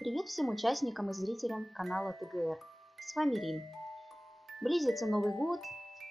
Привет всем участникам и зрителям канала ТГР. С вами Рин. Близится Новый год,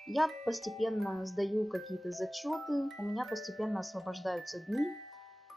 я постепенно сдаю какие-то зачеты, у меня постепенно освобождаются дни.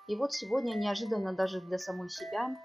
И вот сегодня неожиданно даже для самой себя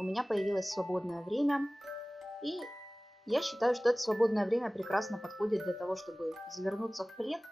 у меня появилось свободное время. И я считаю, что это свободное время прекрасно подходит для того, чтобы завернуться в плед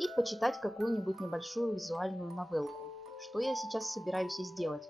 и почитать какую-нибудь небольшую визуальную новелку, что я сейчас собираюсь и сделать.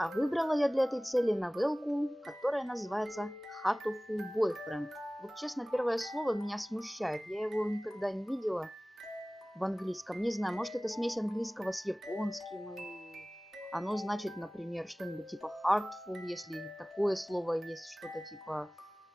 А выбрала я для этой цели новелку, которая называется Hatoful Boyfriend. Вот честно, первое слово меня смущает. Я его никогда не видела в английском. Не знаю, может это смесь английского с японским. И оно значит, например, что-нибудь типа heartful, если такое слово есть, что-то типа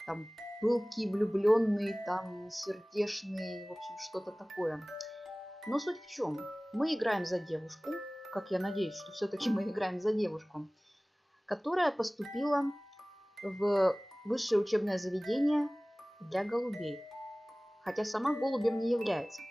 там пылкий, влюбленный, там сердечный, в общем, что-то такое. Но суть в чем? Мы играем за девушку, как я надеюсь, что все-таки мы играем за девушку, которая поступила в высшее учебное заведение для голубей, хотя сама голубем не является.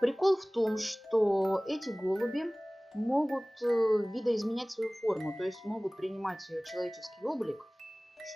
Прикол в том, что эти голуби могут э, видоизменять свою форму, то есть могут принимать человеческий облик,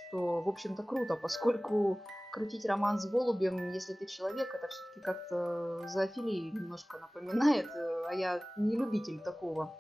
что, в общем-то, круто, поскольку крутить роман с голубем, если ты человек, это все-таки как-то зоофилии немножко напоминает, э, а я не любитель такого.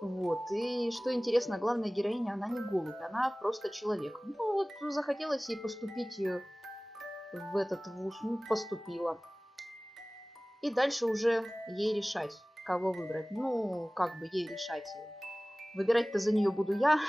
Вот. И что интересно, главная героиня, она не голубь, она просто человек. Ну вот захотелось ей поступить э, в этот вуз, ну поступила. И дальше уже ей решать, кого выбрать. Ну, как бы ей решать. Выбирать-то за нее буду я.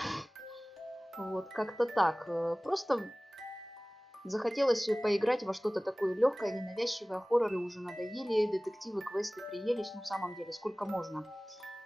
Вот, как-то так. Э, просто Захотелось поиграть во что-то такое легкое, ненавязчивое, хорроры уже надоели, детективы, квесты приелись, ну в самом деле, сколько можно.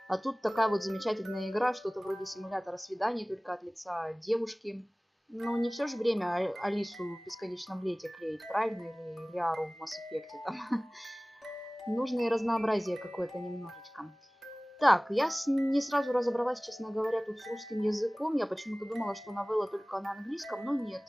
А тут такая вот замечательная игра, что-то вроде симулятора свиданий, только от лица девушки. Ну, не все же время Алису в бесконечном лете клеить, правильно? Или Лиару в Mass Effect там. Нужно и разнообразие какое-то немножечко. Так, я не сразу разобралась, честно говоря, тут с русским языком. Я почему-то думала, что новелла только на английском, но нет.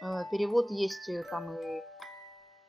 Э, перевод есть э, там и,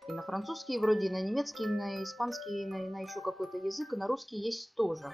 и на французский вроде, и на немецкий, и на испанский, и на, и на еще какой-то язык, и на русский есть тоже.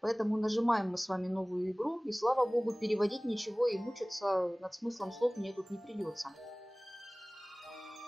Поэтому нажимаем мы с вами новую игру, и слава богу, переводить ничего и мучиться над смыслом слов мне тут не придется.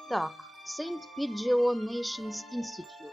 Так, Saint Pidgeot Nations Institute.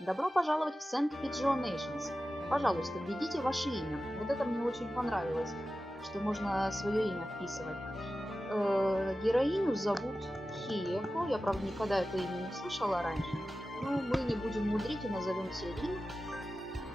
Добро пожаловать в Saint Pidgeot Nations. Пожалуйста, введите ваше имя. Вот это мне очень понравилось, что можно свое имя вписывать. Э, героиню зовут Хиеко. Я, правда, никогда это имя не слышала раньше. Ну, мы не будем мудрить и назовем Рин.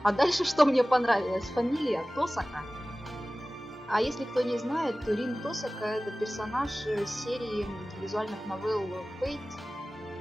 А дальше, что мне понравилось, фамилия Тосака. А если кто не знает, то Рин Тосака это персонаж серии визуальных новелл Fate.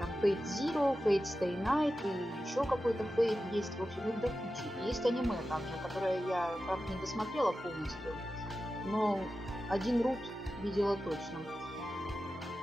Там Fate Zero, Fate Stay Night и еще какой-то Fate есть. В общем, их до кучи. Есть аниме также, которое я, правда, не досмотрела полностью. Но один рут видела точно.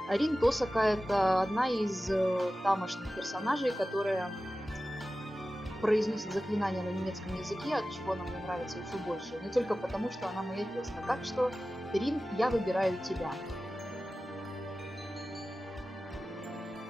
Арин Тосака это одна из э, тамошних персонажей, которая произносит заклинания на немецком языке, от чего она мне нравится еще больше. Не только потому, что она моя тезка. Так что, Рин, я выбираю тебя.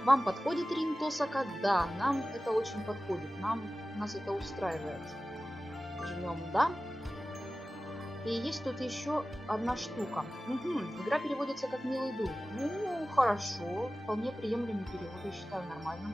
Вам подходит Рин Тосака? Да, нам это очень подходит. Нам, нас это устраивает. Жмем «Да». И есть тут еще одна штука. Угу, игра переводится как «Милый дух». Ну, хорошо. Вполне приемлемый перевод, я считаю нормальным.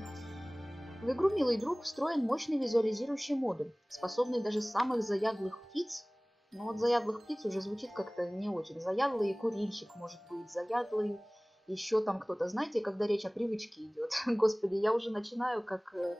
В игру «Милый друг» встроен мощный визуализирующий модуль, способный даже самых заядлых птиц ну вот заядлых птиц уже звучит как-то не очень. Заядлый курильщик может быть, заядлый еще там кто-то. Знаете, когда речь о привычке идет. Господи, я уже начинаю как э,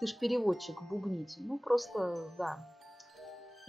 ты ж переводчик бубнить. Ну просто, да,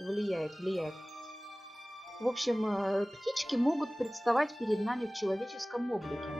влияет, влияет. В общем, э, птички могут представать перед нами в человеческом облике.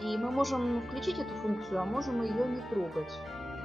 И мы можем включить эту функцию, а можем ее не трогать.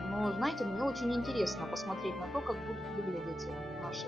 Но, знаете, мне очень интересно посмотреть на то, как будут выглядеть наши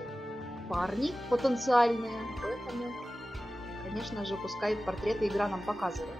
парни потенциальные. Поэтому, конечно же, пускай портреты игра нам показывает.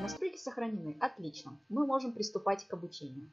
Настройки сохранены. Отлично. Мы можем приступать к обучению.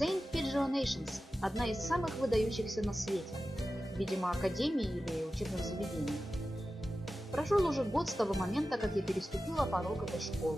Saint Pigeon Nations – одна из самых выдающихся на свете, видимо, академии или учебных заведений. Прошел уже год с того момента, как я переступила порог этой школы.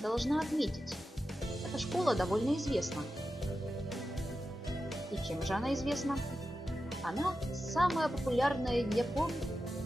Должна отметить, эта школа довольно известна. И чем же она известна? Она самая популярная в Японии?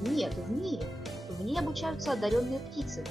Нет, в мире. В ней обучаются одаренные птицы.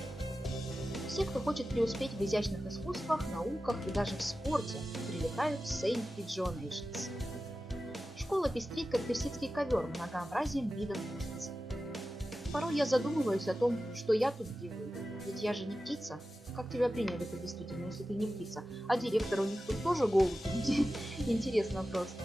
Все, кто хочет преуспеть в изящных искусствах, науках и даже в спорте, прилетают в Saint Pigeon Nations. Школа пестрит, как персидский ковер, многообразием видов птиц. Порой я задумываюсь о том, что я тут делаю, ведь я же не птица. Как тебя приняли это действительно, если ты не птица? А директор у них тут тоже голубь? Интересно просто.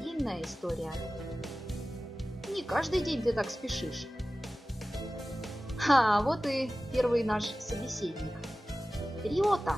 Длинная история. Не каждый день ты так спешишь. А, вот и первый наш собеседник. Риота.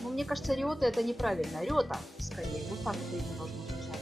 Ну, мне кажется, Риота это неправильно. Риота, скорее. Вот так это имя должно звучать.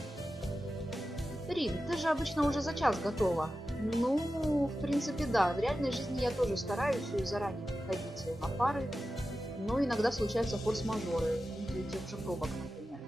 Рин, ты же обычно уже за час готова. Ну, в принципе, да. В реальной жизни я тоже стараюсь заранее приходить на пары. Но иногда случаются форс-мажоры. В тех же пробок, например.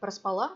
Проспала?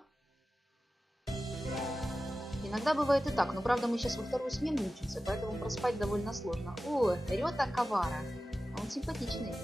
Иногда бывает и так, но правда мы сейчас во вторую смену учимся, поэтому проспать довольно сложно. О, Рёта Кавара. Он симпатичный.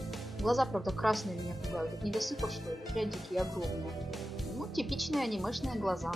Глаза, правда, красные меня пугают. Это недосыпав, что ли? Прям такие огромные. Ну, типичные анимешные глаза.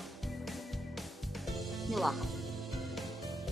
Милаха.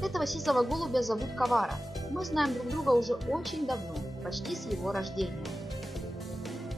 Этого сизого голубя зовут Кавара. Мы знаем друг друга уже очень давно, почти с его рождения.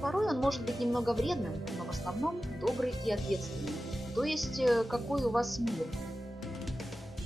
Порой он может быть немного вредным, но в основном добрый и ответственный. То есть, э, какой у вас мир?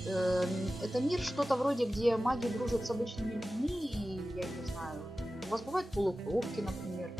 Эм, это мир что-то вроде, где маги дружат с обычными людьми, и, я не знаю, у вас бывают полукровки, например.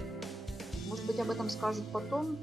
Может быть, об этом скажут потом.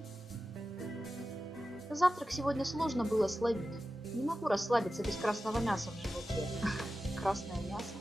Завтрак сегодня сложно было словить. Не могу расслабиться без красного мяса в животе. Красное мясо?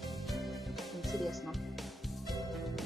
Интересно.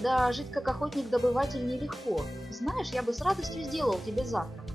Да, жить как охотник-добыватель нелегко. Знаешь, я бы с радостью сделал тебе завтрак.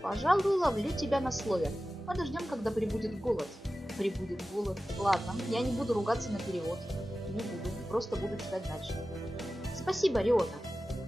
Пожалуй, ловлю тебя на слове. Подождем, когда прибудет голод. Прибудет голод. Ладно, я не буду ругаться на перевод. Не буду, просто буду читать дальше. Спасибо, Риота.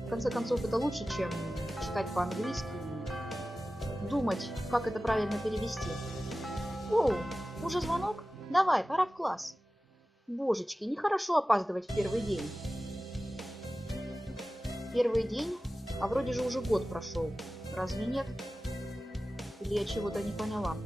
В конце концов, это лучше, чем читать по-английски и думать, как это правильно перевести. Оу, уже звонок? Давай, пора в класс. Божечки, нехорошо опаздывать в первый день. Первый день? А вроде же уже год прошел. Разве нет? Или я чего-то не поняла?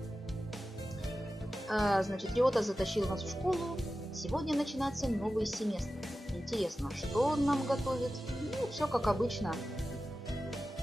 А, значит, Риота затащил нас в школу. Сегодня начинается новый семестр. Интересно, что он нам готовит? Ну, все как обычно.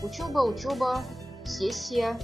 Учеба, учеба, сессия,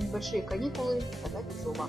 небольшие каникулы, опять учеба.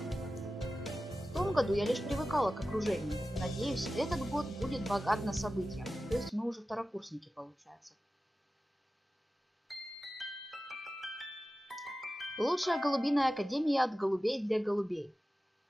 В том году я лишь привыкала к окружению. Надеюсь, этот год будет богат на события. То есть мы уже второкурсники, получается. Лучшая голубиная академия от голубей для голубей.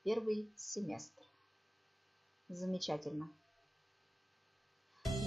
Первый семестр. Замечательно.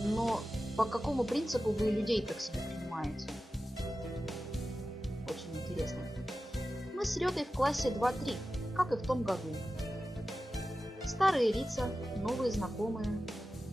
Но по какому принципу вы людей так себе принимаете? Очень интересно. Мы с Рётой в классе 2-3, как и в том году. Старые лица, новые знакомые.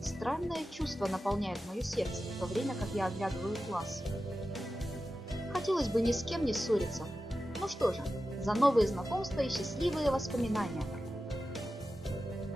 Странное чувство наполняет мое сердце, в то время как я оглядываю класс. Хотелось бы ни с кем не ссориться, ну что же, за новые знакомства и счастливые воспоминания.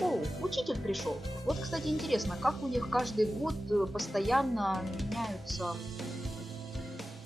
О, учитель пришел. Вот, кстати, интересно, как у них каждый год э, постоянно меняются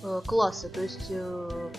э, классы. То есть э,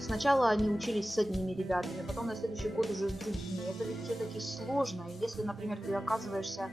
сначала они учились с одними ребятами, потом на следующий год уже с другими. Это ведь все-таки сложно. И если, например, ты оказываешься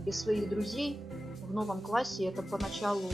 без своих друзей в новом классе, это поначалу,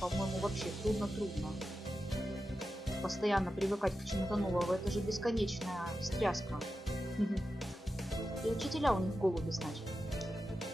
по-моему, вообще трудно-трудно постоянно привыкать к чему-то новому, это же бесконечная встряска. И учителя у них голуби, значит.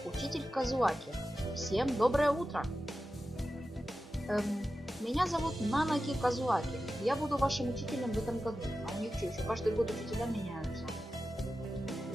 Учитель Казуаки. Всем доброе утро! Эм, меня зовут Нанаки Казуаки. Я буду вашим учителем в этом году. А у них что, еще каждый год учителя меняются.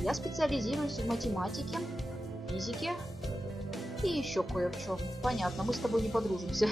Я специализируюсь в математике, физике и еще кое в чем. Понятно, мы с тобой не подружимся.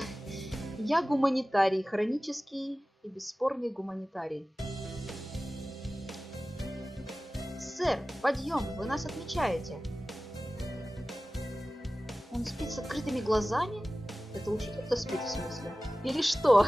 Я гуманитарий, хронический и бесспорный гуманитарий. «Сэр, подъем, вы нас отмечаете!» Он спит с открытыми глазами? Это учитель-то спит в смысле? Или что?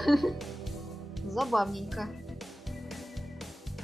Забавненько.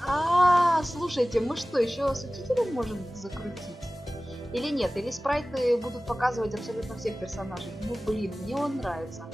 А, слушайте, мы что, еще с учителем можем закрутить? Или нет? Или спрайты будут показывать абсолютно всех персонажей? Ну, блин, мне он нравится.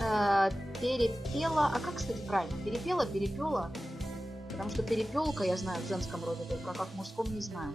А, перепела. А как, кстати, правильно? Перепела, перепела? Потому что перепелка я знаю в женском роде, только как в мужском не знаю.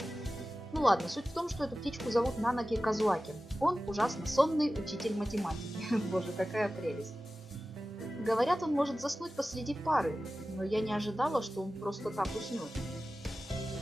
Ну ладно, суть в том, что эту птичку зовут Нанаки Казуаки. Он ужасно сонный учитель математики. Боже, какая прелесть. Говорят, он может заснуть посреди пары, но я не ожидала, что он просто так уснет.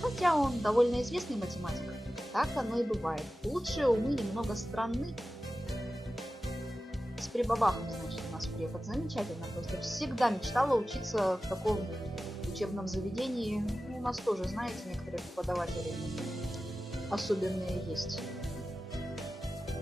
Хотя он довольно известный математик. Так оно и бывает. Лучшие умы немного странны. С прибабахом, значит, у нас препод. Замечательно. Просто всегда мечтала учиться в таком учебном заведении. Ну, у нас тоже, знаете, некоторые преподаватели особенные есть.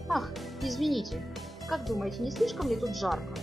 Ах, извините, как думаете, не слишком ли тут жарко?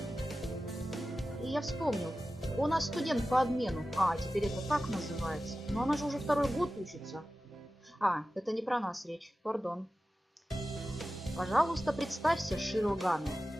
И я вспомнил, у нас студент по обмену. А, теперь это так называется. Но она же уже второй год учится. А, это не про нас речь, пардон. Пожалуйста, представься, Широганы.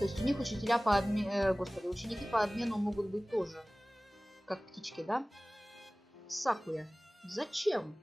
То есть у них учителя по обмену, э, господи, ученики по обмену могут быть тоже, как птички, да? Сакуя. Зачем?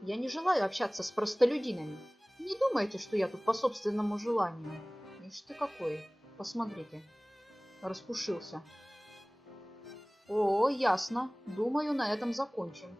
Я не желаю общаться с простолюдинами. Не думайте, что я тут по собственному желанию. Ишь ты какой. Посмотрите. Распушился. О, ясно. Думаю, на этом закончим.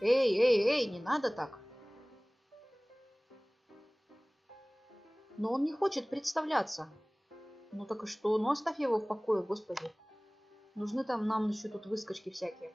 Эй, эй, эй, не надо так. Но он не хочет представляться. Ну так и что? Ну оставь его в покое, господи. Нужны там нам еще тут выскочки всякие.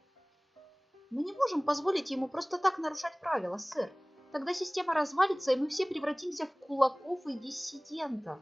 Мы не можем позволить ему просто так нарушать правила, сэр. Тогда система развалится, и мы все превратимся в кулаков и диссидентов.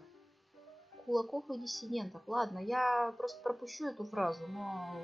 Кулаков и диссидентов. Ладно, я просто пропущу эту фразу, но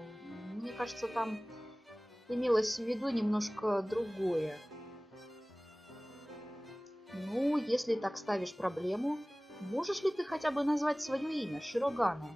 мне кажется, там имелось в виду немножко другое. Ну, если так ставишь проблему, можешь ли ты хотя бы назвать свое имя, Широгана?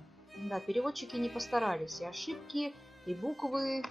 Да, переводчики не постарались. И ошибки, и буквы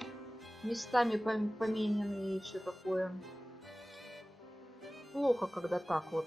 местами поменены, и все такое. Плохо, когда так вот.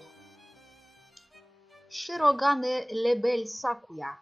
Широгане Лебель Сакуя.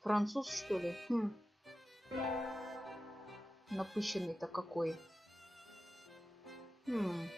Француз, что ли? Хм. Напыщенный-то какой. Хм.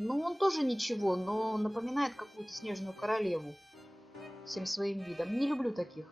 Ну, он тоже ничего, но напоминает какую-то снежную королеву. Всем своим видом. Не люблю таких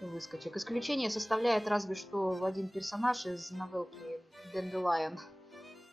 выскочек. Исключение составляет разве что один персонаж из новелки Dandelion.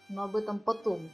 Но об этом потом.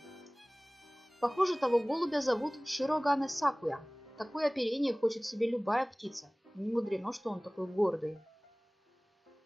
Похоже, того голубя зовут Широгане Сакуя. Такое оперение хочет себе любая птица. Не мудрено, что он такой гордый.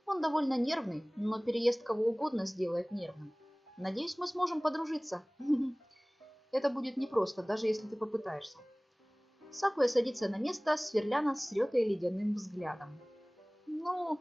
Он довольно нервный, но переезд кого угодно сделает нервным. Надеюсь, мы сможем подружиться. Это будет непросто, даже если ты попытаешься. Сакуя садится на место, сверля нас с Рётой ледяным взглядом. Ну,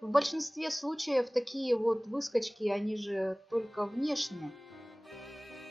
в большинстве случаев такие вот выскочки, они же только внешне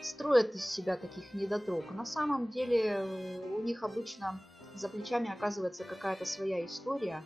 строят из себя таких недотрог. На самом деле э, у них обычно за плечами оказывается какая-то своя история,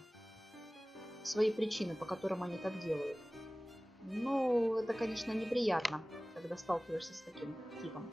свои причины, по которым они так делают. Ну, это, конечно, неприятно, когда сталкиваешься с таким типом.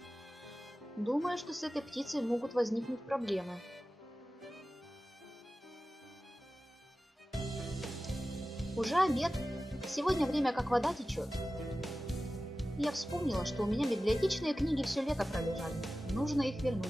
Думаю, что с этой птицей могут возникнуть проблемы. Уже обед. Сегодня время как вода течет. Я вспомнила, что у меня библиотечные книги все лето пролежали. Нужно их вернуть.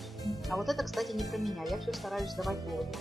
А вот это, кстати, не про меня. Я все стараюсь сдавать вовремя.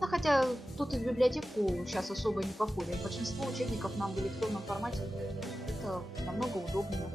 А хотя тут и в библиотеку сейчас особо не походим. Большинство учебников нам в электронном формате. Это намного удобнее.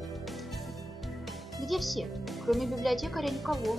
Где все? Кроме библиотекаря никого.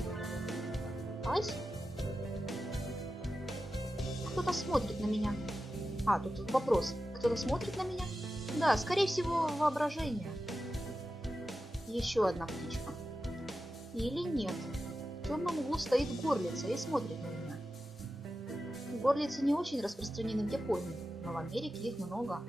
Ась? Кто-то смотрит на меня. А, тут вопрос. Кто-то смотрит на меня? Да, скорее всего, воображение. Еще одна птичка. Или нет. В темном углу стоит горлица и смотрит на меня. Горлицы не очень распространены в Японии, но в Америке их много.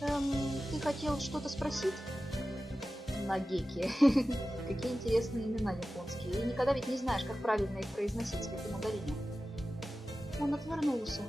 Эм, ты хотел что-то спросить? Нагеки. Какие интересные имена японские. И никогда ведь не знаешь, как правильно их произносить с каким ударением. Он отвернулся.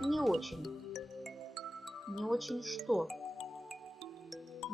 Не очень. Не очень что?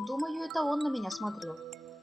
Думаю, это он на меня смотрел.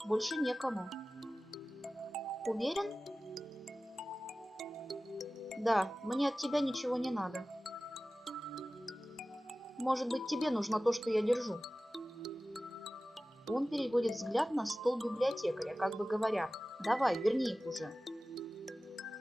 Больше некому. Уверен? Да, мне от тебя ничего не надо. Может быть, тебе нужно то, что я держу. Он переводит взгляд на стол библиотекаря, как бы говоря, «Давай, верни их уже».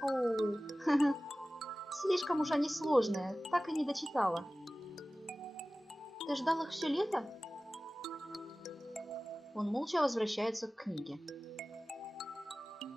Оу, слишком уж они сложные, так и не дочитала. Ты ждал их все лето? Он молча возвращается к книге.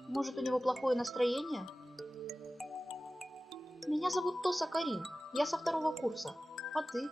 Может, у него плохое настроение? Меня зовут Тоса Карин. Я со второго курса. А ты?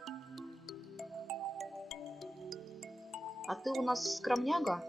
А ты у нас скромняга?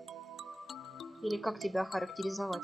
Или как тебя характеризовать?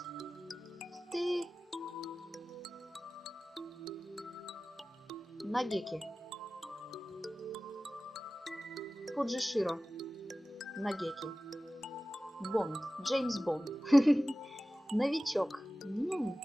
Ты... Нагеки. Фуджиширо. Нагеки. Бонд. Джеймс Бонд. Новичок. -м.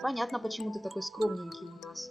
Понятно, почему ты такой скромненький у нас.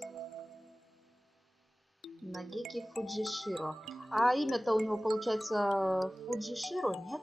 Нагеки Фуджиширо. А имя-то у него получается Фуджиширо, нет?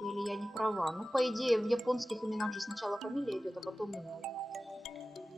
Или я не права? Ну, по идее, в японских именах же сначала фамилия идет, а потом имя.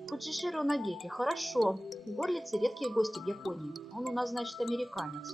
Фуджиширо Нагеки. Хорошо. Горлицы редкие гости в Японии. Он у нас, значит, американец.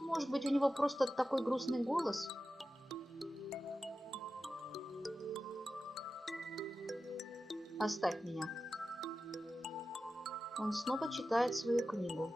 Может быть, у него просто такой грустный голос? Оставь меня. Он снова читает свою книгу.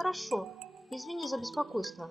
Хорошо. Извини за беспокойство.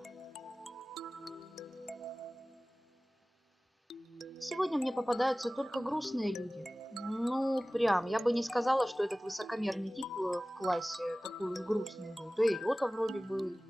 Сегодня мне попадаются только грустные люди. Ну, прям, я бы не сказала, что этот высокомерный тип э, в классе такой грустный был. Да и Лёта вроде бы...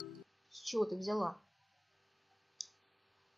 С чего ты взяла?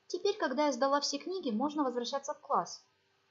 Теперь, когда я сдала все книги, можно возвращаться в класс.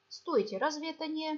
Стойте, разве это не...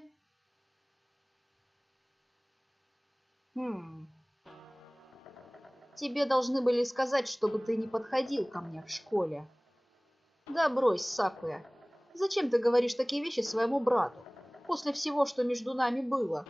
Хм. Тебе должны были сказать, чтобы ты не подходил ко мне в школе. Да брось, Сакуя. Зачем ты говоришь такие вещи своему брату? После всего, что между нами было.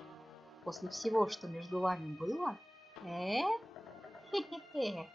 После всего, что между вами было? Э? Хе-хе-хе.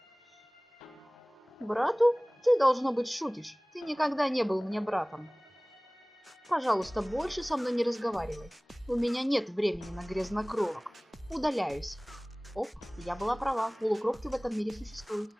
Брату? Ты, должно быть, шутишь. Ты никогда не был мне братом. Пожалуйста, больше со мной не разговаривай. У меня нет времени на грязнокровок. Удаляюсь. Оп, я была права. Полукровки в этом мире существуют.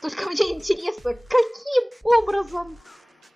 Только мне интересно, каким образом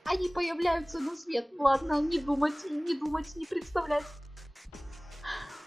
они появляются на свет? Ладно, не думать, не думать, не представлять.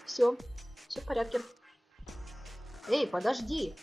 Все, все в порядке. Эй, подожди.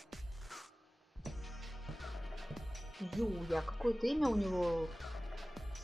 Юля, какое-то имя у него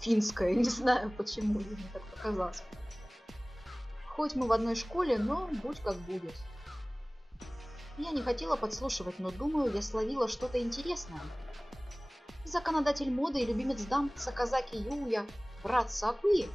финское, не знаю почему, мне так показалось. Хоть мы в одной школе, но будь как будет. Я не хотела подслушивать, но думаю, я словила что-то интересное. Законодатель моды и любимец дам Саказаки Юя, брат Сакуи.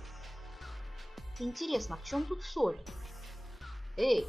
Интересно, в чем тут соль? Эй!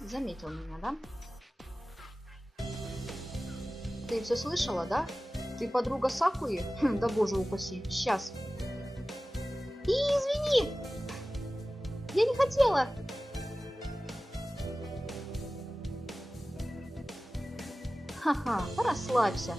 Заметил меня, да? Ты все слышала, да? Ты подруга Сакуи? Хм, да боже упаси. Сейчас. И извини! Я не хотела. Ха-ха, расслабься.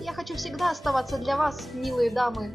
Я хочу всегда оставаться для вас, милые дамы.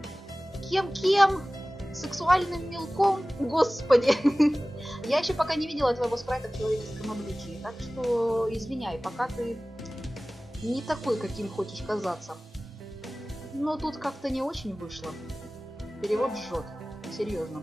Кем-кем? Сексуальным мелком? Господи! Я еще пока не видела твоего спрайта в человеческом обличии, так что извиняй, пока ты не такой, каким хочешь казаться. Но тут как-то не очень вышло. Перевод жжет. Серьезно.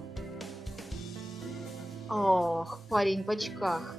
Ох, парень в очках.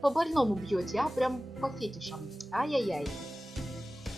По больному бьете, а прям по фетишам. Ай-яй-яй.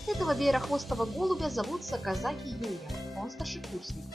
Этого веерохвостого голубя зовут Саказаки Юля. Он старшекурсник.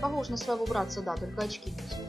Похож на своего братца, да, только очки носит.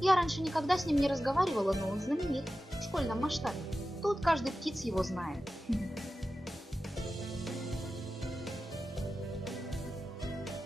Я раньше никогда с ним не разговаривала, но он знаменит в школьном масштабе. Тут каждый птиц его знает.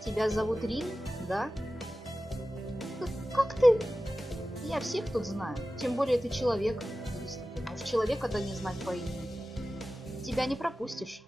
Тебя зовут Рин, да? Как ты? Я всех тут знаю. Тем более ты человек. Уж человека-то не знать по имени. Тебя не пропустишь.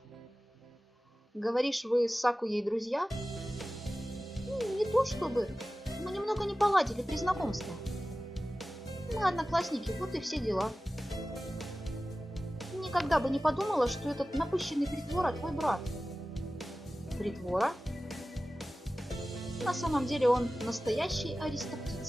Говоришь, вы с Сакуей друзья? Ну, не то чтобы. Мы немного не поладили при знакомстве. Мы одноклассники, вот и все дела. Никогда бы не подумала, что этот напыщенный притвора твой брат. Притвора? На самом деле он настоящий аристоптиц,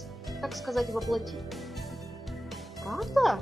так сказать, воплоти. Правда?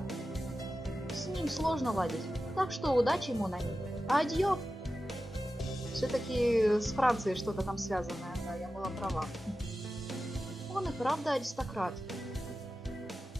В ним сложно ладить. Так что удачи ему на ней. Адьё! Все-таки с Францией что-то там связанное, да, я была права. Он и правда аристократ.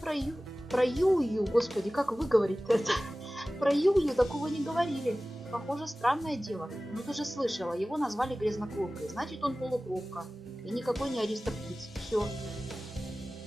Про, Ю... Про Юю, господи, как вы говорите это? Про Юю такого не говорили. Похоже, странное дело. Ну ты же слышала, его назвали грязнокровкой. Значит, он полукровка. И никакой не аристоптиц. Все.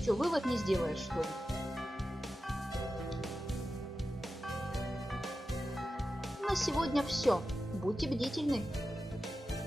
Че, вывод не сделаешь, что ли? На сегодня все. Будьте бдительны.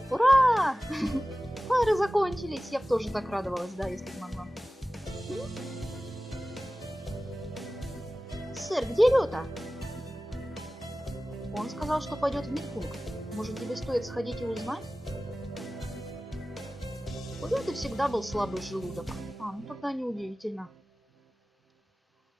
Ура! Пары закончились. Я бы тоже так радовалась, да, если бы могла. Сэр, где Лёта? Он сказал, что пойдет в медпункт. Может, тебе стоит сходить и узнать? У Лёты всегда был слабый желудок. А, ну тогда неудивительно.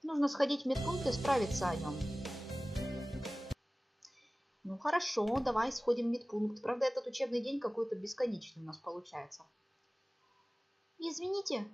Нужно сходить в медпункт и справиться о нем. Ну хорошо, давай сходим в медпункт. Правда, этот учебный день какой-то бесконечный у нас получается. Извините.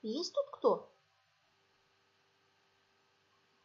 Есть тут кто?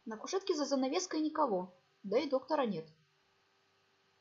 На кушетке за занавеской никого, да и доктора нет.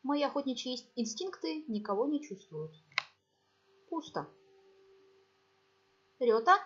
Мои охотничьи инстинкты никого не чувствуют. Пусто. Рёта?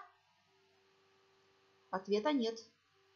Ответа нет.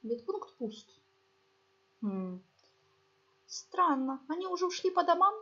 Медпункт пуст. Хм. Странно. Они уже ушли по домам?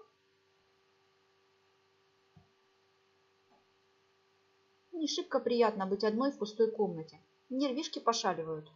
Не шибко приятно быть одной в пустой комнате. Нервишки пошаливают.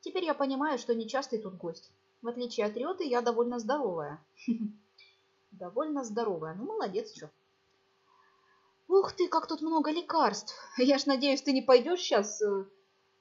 Теперь я понимаю, что нечастый тут гость. В отличие от Рёты, я довольно здоровая. Довольно здоровая. Ну, молодец, чё. Ух ты, как тут много лекарств. Я ж надеюсь, ты не пойдешь сейчас э,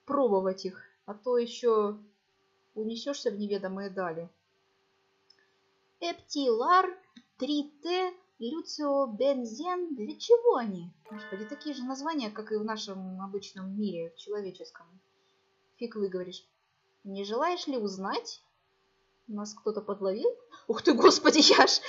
пробовать их, а то еще унесешься в неведомые дали. Эптилар, 3Т, люциобензен. Для чего они? Господи, такие же названия, как и в нашем обычном мире, в человеческом. Фиг выговоришь. Не желаешь ли узнать? Нас кто-то подловил? Ух ты, господи, я аж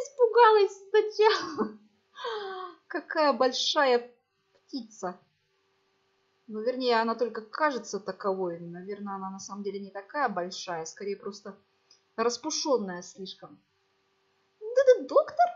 испугалась сначала. Какая большая птица. Ну, вернее, она только кажется таковой. Наверное, она на самом деле не такая большая, скорее просто распушенная слишком. Да-да, доктор?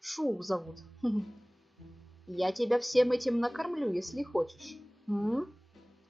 Шу зовут. Я тебя всем этим накормлю, если хочешь.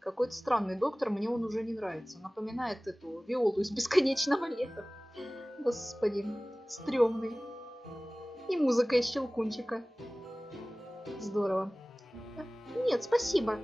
Какой-то странный доктор, мне он уже не нравится. Напоминает эту Виолу из бесконечного лета. Господи, стрёмный. И музыка из щелкунчика. Здорово. Нет, спасибо.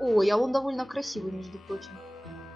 Ой, а он довольно красивый, между прочим.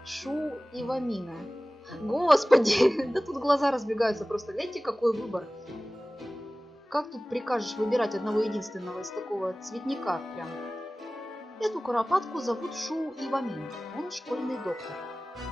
Шу и Вамина. Господи, да тут глаза разбегаются просто. Гляньте, какой выбор. Как тут прикажешь выбирать одного единственного из такого цветника прям? Эту куропатку зовут Шу Ивамин. Он школьный доктор.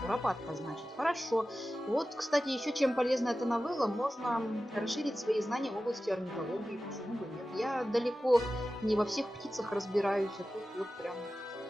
Куропатка, значит. Хорошо. Вот, кстати, еще чем полезна эта новелла, можно расширить свои знания в области орнитологии. Почему бы нет? Я далеко не во всех птицах разбираюсь, а тут вот прям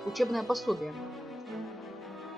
учебное пособие.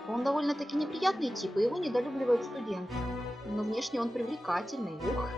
Он довольно-таки неприятный тип, и его недолюбливают студенты. Но внешне он привлекательный. Ух,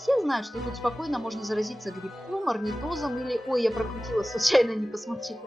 все знают, что тут спокойно можно заразиться грибком, орнитозом или... Ой, я прокрутила, случайно не посмотрела.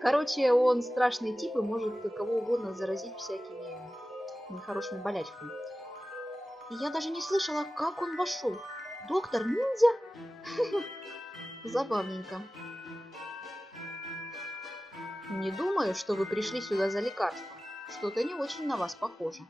Короче, он страшный тип и может кого угодно заразить всякими нехорошими болячками. И я даже не слышала, как он вошел. Доктор ниндзя? Забавненько. Не думаю, что вы пришли сюда за лекарством. Что-то не очень на вас похоже.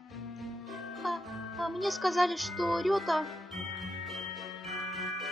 А, а мне сказали, что Рёта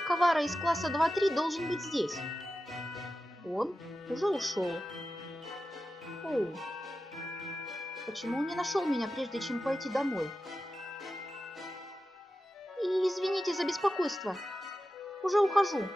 Кавара из класса 2-3 должен быть здесь. Он уже ушел. Оу. Почему он не нашел меня, прежде чем пойти домой? И извините за беспокойство. Уже ухожу.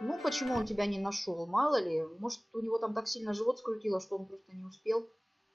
Ну, почему он тебя не нашел? Мало ли. Может, у него там так сильно живот скрутило, что он просто не успел.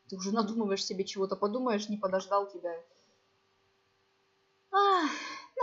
Ты уже надумываешь себе чего-то, подумаешь, не подождал тебя. Ах,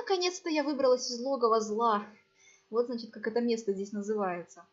Наконец-то я выбралась из логова зла. Вот, значит, как это место здесь называется.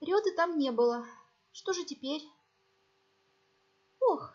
Рёды там не было. Что же теперь? Ох,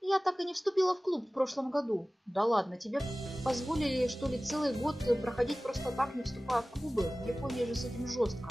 Я так и не вступила в клуб в прошлом году. Да ладно, тебе позволили, что ли, целый год проходить просто так, не вступая в клубы? В Японии же с этим жестко.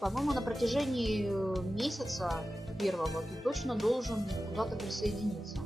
По-моему, на протяжении э, месяца первого ты точно должен куда-то присоединиться.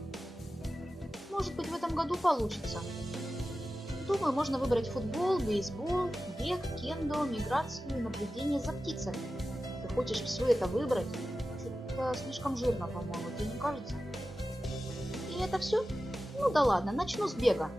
Может быть, в этом году получится. Думаю, можно выбрать футбол, бейсбол, бег, кендо, миграцию, наблюдение за птицами. Ты хочешь все это выбрать? Это слишком жирно, по-моему, тебе не кажется? И это все? Ну да ладно, начну с бега.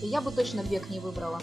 Я бы точно бег не выбрала.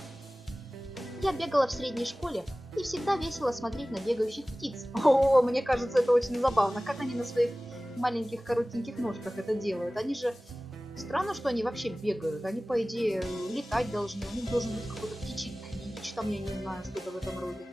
Я бегала в средней школе, и всегда весело смотреть на бегающих птиц. О, мне кажется, это очень забавно, как они на своих маленьких коротеньких ножках это делают. Они же... Странно, что они вообще бегают. Они, по идее, летать должны. У них должен быть какой-то птичий клич, там, я не знаю, что-то в этом роде.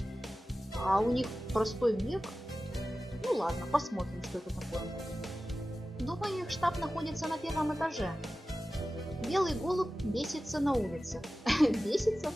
А у них простой бег ну ладно, посмотрим, что это такое. Думаю, их штаб находится на первом этаже. Белый голубь бесится на улице. Бесится?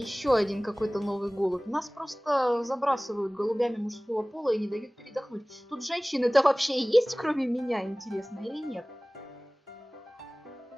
Еще один какой-то новый голубь. Нас просто забрасывают голубями мужского пола и не дают передохнуть. Тут женщины-то вообще есть, кроме меня, интересно, или нет?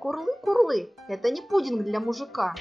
Курлы-курлы. Это не пудинг для мужика.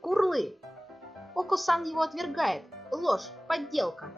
Курлы. Око-сан его отвергает. Ложь, подделка.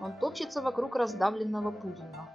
Он топчется вокруг раздавленного пудинга.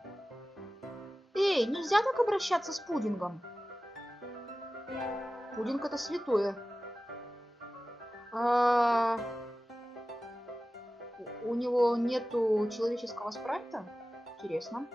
Эй, нельзя так обращаться с пудингом. Пудинг это святое. А... У него нету человеческого спрайта? Интересно.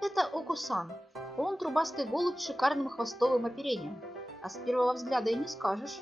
Это Окусан. Он трубастый голубь с шикарным хвостовым оперением. А с первого взгляда и не скажешь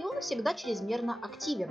и он всегда чрезмерно активен.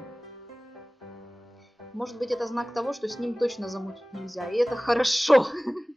Может быть, это знак того, что с ним точно замутить нельзя, и это хорошо,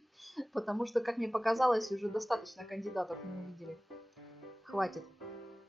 потому что, как мне показалось, уже достаточно кандидатов мы увидели. Хватит.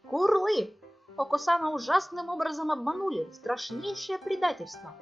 Курлы! Окусана ужасным образом обманули. Страшнейшее предательство.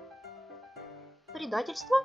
Предательство?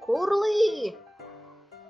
Курлы!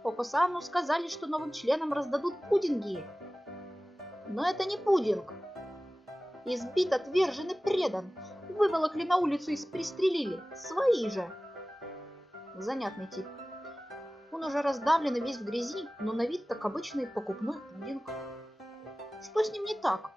Окусану сказали, что новым членам раздадут пудинги. Но это не пудинг. Избит, отвержен и предан. Выволокли на улицу и пристрелили. Свои же. Занятный тип. Он уже раздавлен и весь в грязи, но на вид так обычный покупной пудинг. Что с ним не так?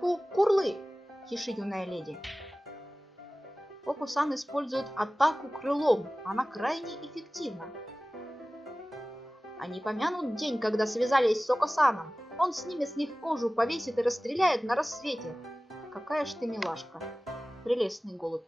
Ку Курлы, тише юная леди. Окусан использует атаку крылом. Она крайне эффективна. Они помянут день, когда связались с Окусаном. Он снимет с них кожу, повесит и расстреляет на рассвете. Какая ж ты милашка. Прелестный голубь.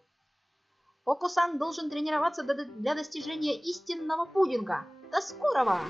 Окусан должен тренироваться для достижения истинного пудинга. До скорого!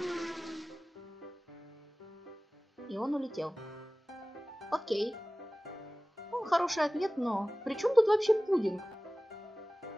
И он улетел. Окей. Хороший атлет, но при чем тут вообще пудинг?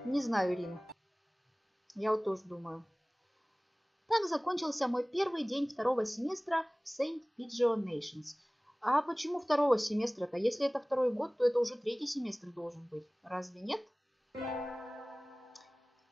Не знаю, Ирина. Я вот тоже думаю. Так закончился мой первый день второго семестра в St. Pigeon Nations. А почему второго семестра-то? Если это второй год, то это уже третий семестр должен быть. Разве нет?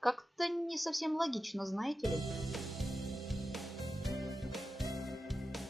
Как-то не совсем логично, знаете ли.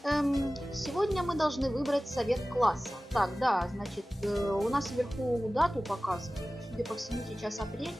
Эм, сегодня мы должны выбрать совет класса. Так, да, значит, э, у нас вверху дату показывают. Судя по всему, сейчас апрель.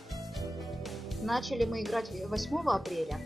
Начали мы играть 8 апреля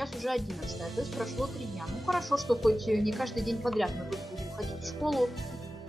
сейчас уже 11, то есть прошло 3 дня. Ну хорошо, что хоть не каждый день подряд мы будем ходить в школу,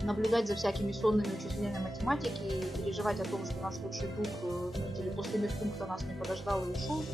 наблюдать за всякими сонными учителями математики и переживать о том, что наш лучший друг, э, видите ли, после медпункта нас не подождал и ушел.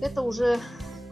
Это уже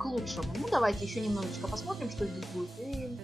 к лучшему. Ну, давайте еще немножечко посмотрим, что здесь будет. И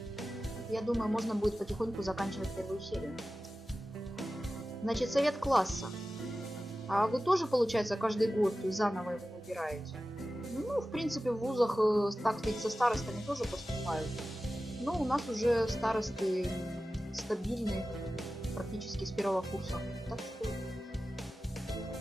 я думаю, можно будет потихоньку заканчивать первую серию. Значит, совет класса. А вы тоже, получается, каждый год заново его выбираете? Ну, в принципе, в вузах, э, так сказать, со старостами тоже поступают. Но у нас уже старосты стабильны практически с первого курса. Так что,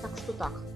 так что так.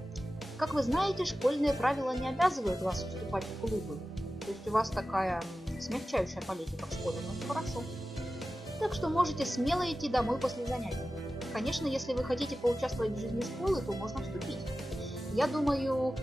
Как вы знаете, школьные правила не обязывают вас вступать в клубы. То есть у вас такая смягчающая политика в школе, ну хорошо. Так что можете смело идти домой после занятий. Конечно, если вы хотите поучаствовать в жизни школы, то можно вступить. Я думаю,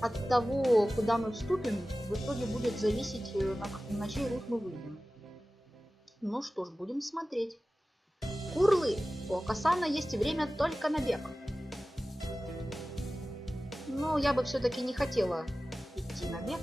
от того, куда мы вступим, в итоге будет зависеть, э, на, на чей рух мы выйдем. Ну что ж, будем смотреть. Курлы! У Акасана есть время только на бег. Но я бы все-таки не хотела идти на бег.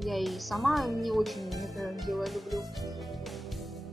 Я и сама не очень это дело люблю.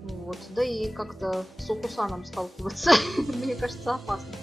Вот. Да и как-то с Окусаном сталкиваться, мне кажется, опасно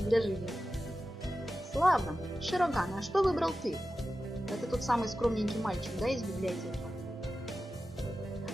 для жизни. Славно. Широган, а что выбрал ты? Это тот самый скромненький мальчик, да, из библиотеки?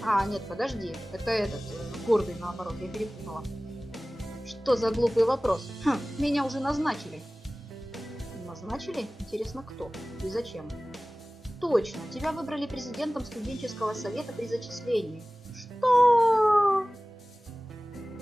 А, нет, подожди. Это этот, гордый, наоборот, я перепутала. Что за глупый вопрос? Хм, меня уже назначили. Назначили? Интересно, кто и зачем? Точно, тебя выбрали президентом студенческого совета при зачислении. Что?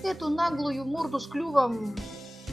Эту наглую морду с клювом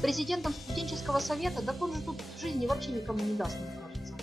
президентом студенческого совета? Да он же тут в жизни вообще никому не даст, мне кажется.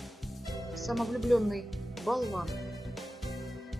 Самовлюбленный болван.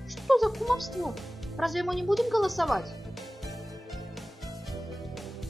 Что за кумовство? Разве мы не будем голосовать?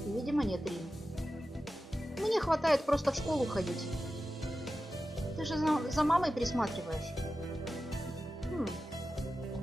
Видимо, нет, Рин. Мне хватает просто в школу ходить. Ты же за, за мамой присматриваешь. Хм.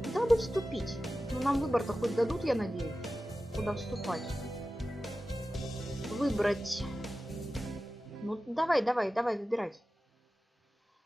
Куда бы вступить? Ну, нам выбор-то хоть дадут, я надеюсь. Куда вступать? Выбрать. Ну, давай, давай, давай выбирать.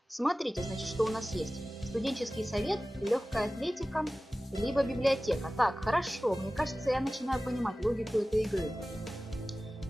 Смотрите, значит, что у нас есть. Студенческий совет, легкая атлетика, либо библиотека. Так, хорошо, мне кажется, я начинаю понимать логику этой игры.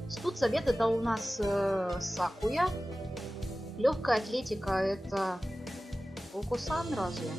Студсовет это у нас э, Сакуя. Легкая атлетика это Окусан разве?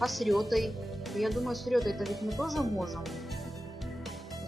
А с Рётой? Я думаю, с Рётой это ведь мы тоже можем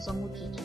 замутить.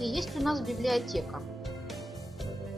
И есть у нас библиотека.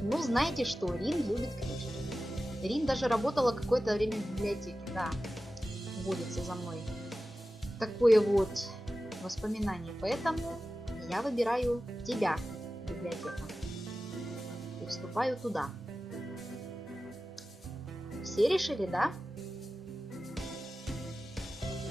Ну, знаете что, Рин любит книжки. Рин даже работала какое-то время в библиотеке, да. Водится за мной. Такое вот воспоминание. Поэтому я выбираю тебя, библиотека. И вступаю туда. Все решили, да?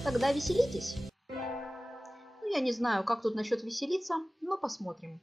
Тогда веселитесь. Ну, я не знаю, как тут насчет веселиться, но посмотрим.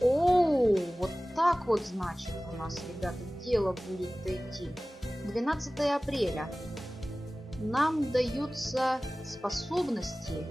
О, вот так вот, значит, у нас, ребята, дело будет идти. 12 апреля. Нам даются способности,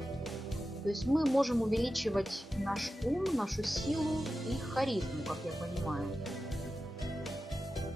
то есть мы можем увеличивать наш ум, нашу силу и харизму, как я понимаю.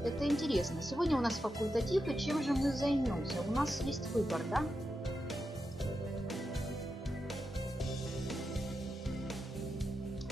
Это интересно. Сегодня у нас факультатив, и чем же мы займемся? У нас есть выбор, да?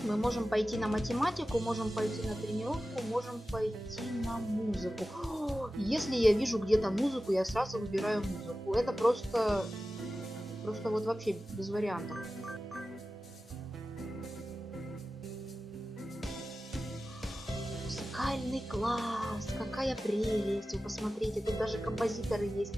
Мы можем пойти на математику, можем пойти на тренировку, можем пойти на музыку. Если я вижу где-то музыку, я сразу выбираю музыку. Это просто... Просто вот вообще без вариантов. Музыкальный класс! Какая прелесть! Вы посмотрите, тут даже композиторы есть.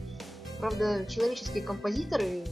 Правда, человеческие композиторы,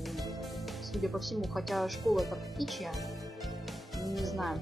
судя по всему, хотя школа-то птичья, не знаю.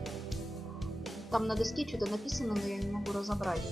Там на доске что-то написано, но я не могу разобрать.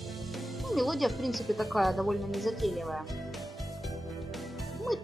Ну, мелодия, в принципе, такая, довольно незатейливая.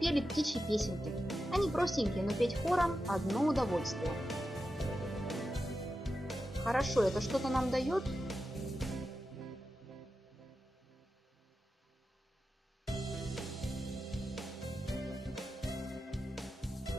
Пели птичьи песенки. Они простенькие, но петь хором – одно удовольствие. Хорошо, это что-то нам дает?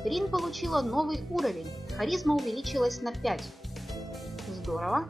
Рин получила новый уровень. Харизма увеличилась на 5. Здорово.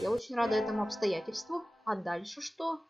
Я очень рада этому обстоятельству. А дальше что?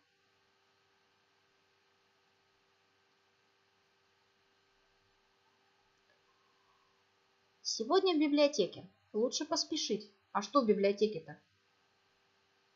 Сегодня в библиотеке. Лучше поспешить. А что в библиотеке-то?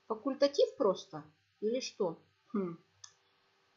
Факультатив просто? Или что? Хм.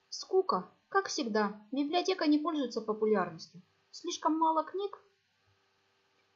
Скука. Как всегда. Библиотека не пользуется популярностью. Слишком мало книг?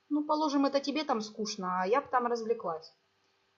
Ну, положим, это тебе там скучно, а я бы там развлеклась.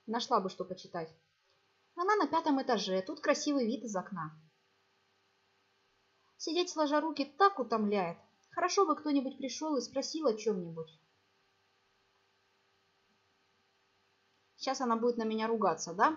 Нашла бы что почитать. Она на пятом этаже, тут красивый вид из окна. Сидеть сложа руки так утомляет. Хорошо бы кто-нибудь пришел и спросил о чем-нибудь. Сейчас она будет на меня ругаться, да?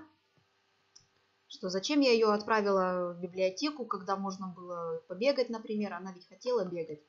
Что зачем я ее отправила в библиотеку, когда можно было побегать, например. Она ведь хотела бегать.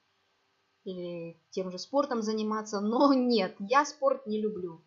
Или тем же спортом заниматься. Но нет, я спорт не люблю.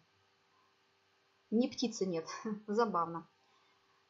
Ни птицы нет. Забавно.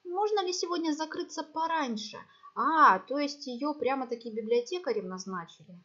Можно ли сегодня закрыться пораньше? А, то есть ее прямо-таки библиотекарем назначили.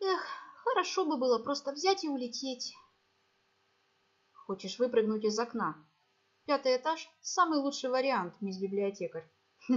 Эх, хорошо бы было просто взять и улететь. Хочешь выпрыгнуть из окна? Пятый этаж – самый лучший вариант, мисс библиотекарь.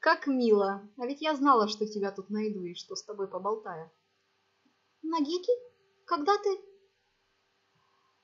Как мило. А ведь я знала, что тебя тут найду и что с тобой поболтаю. Нагики? Когда ты?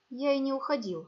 Я и не уходил.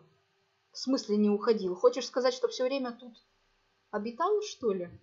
В смысле не уходил? Хочешь сказать, что все время тут обитал, что ли?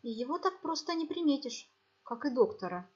И его так просто не приметишь, как и доктора.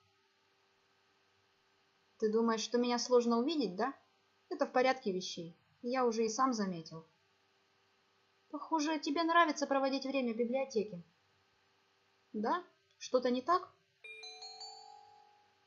Ты думаешь, что меня сложно увидеть, да? Это в порядке вещей. Я уже и сам заметил. Похоже, тебе нравится проводить время в библиотеке. Да? Что-то не так?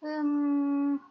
Эм...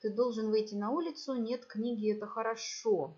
Ты должен выйти на улицу. Нет книги, это хорошо.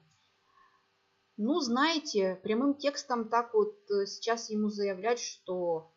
Ну, знаете, прямым текстом так вот э, сейчас ему заявлять, что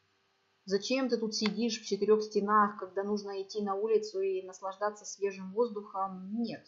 зачем ты тут сидишь в четырех стенах, когда нужно идти на улицу и наслаждаться свежим воздухом, нет.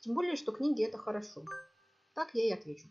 Тем более, что книги это хорошо. Так я и отвечу.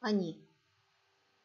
Они.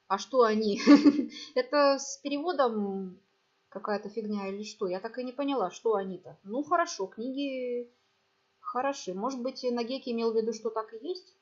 А что они? Это с переводом какая-то фигня или что? Я так и не поняла, что они-то. Ну, хорошо, книги хороши. Может быть, Нагеки имел в виду, что так и есть?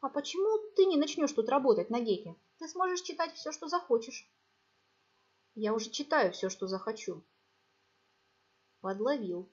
А почему ты не начнешь тут работать, Нагеки? Ты сможешь читать все, что захочешь. Я уже читаю все, что захочу. Подловил.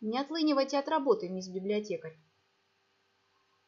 Не отлынивайте от работы, мисс библиотекарь.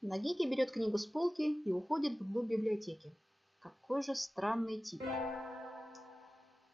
Нагики берет книгу с полки и уходит вглубь библиотеки. Какой же странный тип.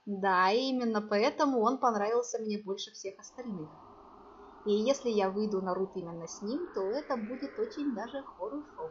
Да, именно поэтому он понравился мне больше всех остальных. И если я выйду на рут именно с ним, то это будет очень даже хорошо.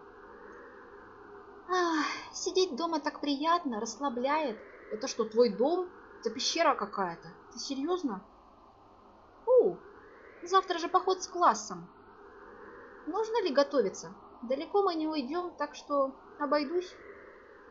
Ах, сидеть дома так приятно, расслабляет. Это что, твой дом? Это пещера какая-то. Ты серьезно? У, завтра же поход с классом. Нужно ли готовиться? Далеко мы не уйдем, так что обойдусь.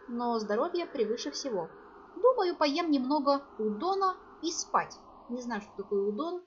Но здоровье превыше всего. Думаю, поем немного удона и спать. Не знаю, что такое удон.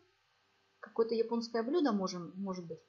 Какое-то японское блюдо можем, может быть.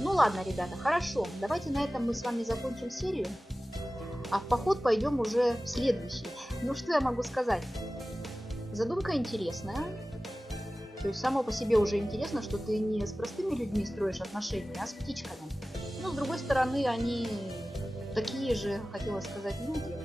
Ну ладно, ребята, хорошо. Давайте на этом мы с вами закончим серию. А в поход пойдем уже в следующий. Ну что я могу сказать? Задумка интересная. То есть само по себе уже интересно, что ты не с простыми людьми строишь отношения, а с птичками. Но с другой стороны, они такие же, хотела сказать, люди.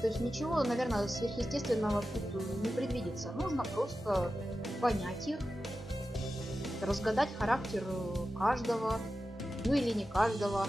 То есть ничего, наверное, сверхъестественного тут не предвидится. Нужно просто понять их, разгадать характер каждого, ну или не каждого,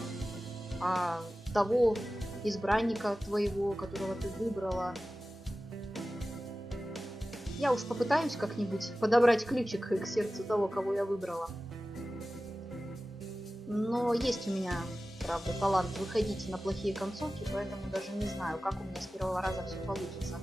а того избранника твоего, которого ты выбрала. Я уж попытаюсь как-нибудь подобрать ключик к сердцу того, кого я выбрала. Но есть у меня, правда, талант выходить на плохие концовки, поэтому даже не знаю, как у меня с первого раза все получится.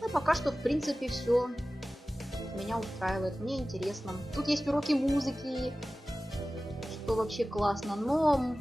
Но пока что, в принципе, все меня устраивает, мне интересно. Тут есть уроки музыки, что вообще классно, но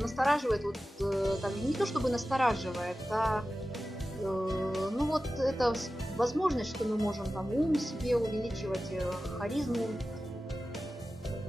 настораживает, вот э, там не то чтобы настораживает, а э, ну вот это возможность, что мы можем там ум себе увеличивать, э, харизму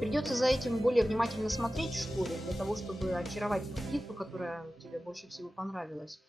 Придется за этим более внимательно смотреть, что ли, для того, чтобы очаровать ту птицу, которая тебе больше всего понравилась.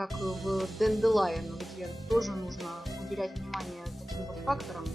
Как в Dandelion, где тоже нужно уделять внимание таким вот факторам.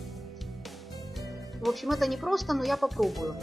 В общем, это не просто, но я попробую.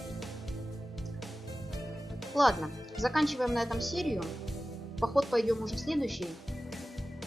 Ладно, заканчиваем на этом серию. Поход пойдем уже следующий.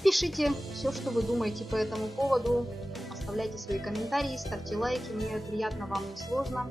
Пишите все, что вы думаете по этому поводу оставляйте свои комментарии, ставьте лайки, мне приятно, вам не сложно.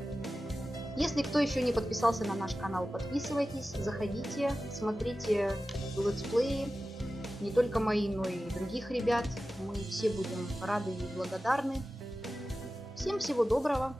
Если кто еще не подписался на наш канал, подписывайтесь, заходите, смотрите летсплеи, не только мои, но и других ребят. Мы все будем рады и благодарны. Всем всего доброго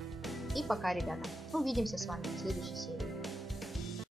и пока, ребята. Увидимся с вами в следующей серии.